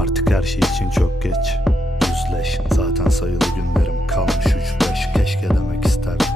Artık her şey için çok geç. Yüzleş zaten sayılı günlerim kalmış üç beş. Keşke demek isterdim.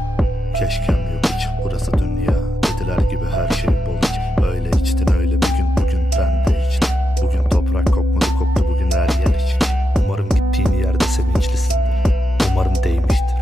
Keşkem yok hiç burası dünya. Dediler gibi her şey bol Öyle içtin öyle bir gün. Bugün ben de içtim. Bugün toprak kokmadı koktu bugün her yer içki Umarım gittiğin yerde sevinçlisindir. Umarım değmiştir.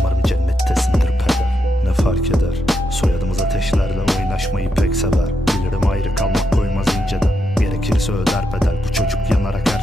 Umarım cennettesindir peder. Ne fark eder? Soyadımız ateşlerle oynaşmayı pek sever. Bilirim ayrı kalmak koymaz inceden. Gerekirse öder bedel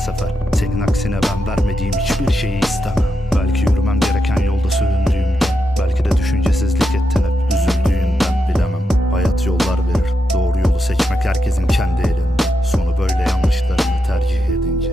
sefer. Senin aksine ben vermediğim hiçbir şeyi istemem. Belki yürümem gereken yolda süründüğümden Belki de düşüncesizlik ettin hep üzüldüğünden Bilemem. Hayat yollar verir Doğru yolu seçmek herkesin kendi elinde. Sonu böyle yanlışlarını tercih edince.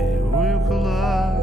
İyi uykular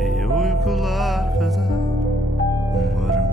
İyi uykular peder Umarım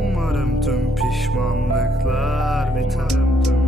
Umarım tüm pişmanlıklar biter Umarım tüm